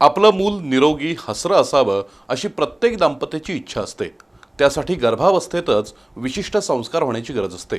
आपलं मूल निरोगी हसरं असावं अशी प्रत्येक दाम्पत्याची इच्छा असते. त्यासाठी गर्भावस्थेतच विशिष्ट संस्कार होण्याची गरज असते.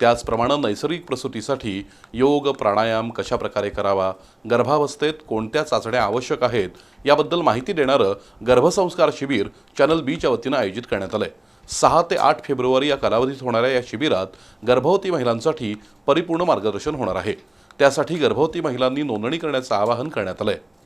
त्याचप्रमाणे नैसर्गिक प्रसूतीसाठी योग प्राणायाम कशा प्रकारे करावा गर्भावस्थेत कोणत्या चाचण्या आवश्यक आहेत याबद्दल माहिती देणारं गर्भसंस्कार शिबिर चॅनल बीच्या वतीनं आयोजित करण्यात आलंय. सहा ते आठ फेब्रुवारी या कालावधीत होणाऱ्या या शिबिरात गर्भवती महिलांसाठी परिपूर्ण मार्गदर्शन होणार आहे. त्यासाठी गर्भवती महिलांनी नोंदणी करण्याचं आवाहन करण्यात आलं आहे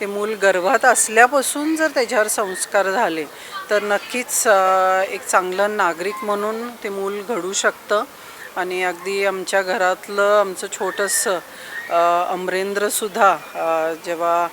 ते मूल गर्भात असल्यापासून जर त्याच्यावर संस्कार झाले तर नक्कीच एक चांगलं नागरिक म्हणून ते मूल घडू शकतं. आणि अगदी आमच्या घरातलं आमचं छोटंसं अमरेंद्रसुद्धा जेव्हा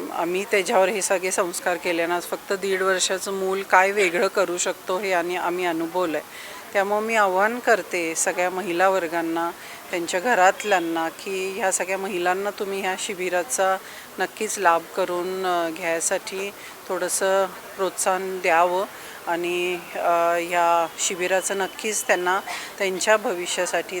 आम्ही त्याच्यावर हे सगळे संस्कार केले ना फक्त दीड वर्षाचं मूल काय वेगळं करू शकतो हे आणि आम्ही अनुभवलं आहे त्यामुळं मी आव्हान करते सगळ्या महिला वर्गांना त्यांच्या घरातल्यांना की ह्या सगळ्या महिलांना तुम्ही ह्या शिबिराचा नक्कीच लाभ करून घ्यायसाठी थोडंसं प्रोत्साहन द्यावं आणि ह्या शिबिराचं नक्कीच त्यांना त्यांच्या भविष्यासाठी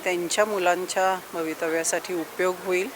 त्यांच्या मुलांच्या भवितव्यासाठी उपयोग होईल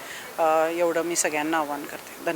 एवढं मी सगळ्यांना आव्हान करते. धन्यवाद.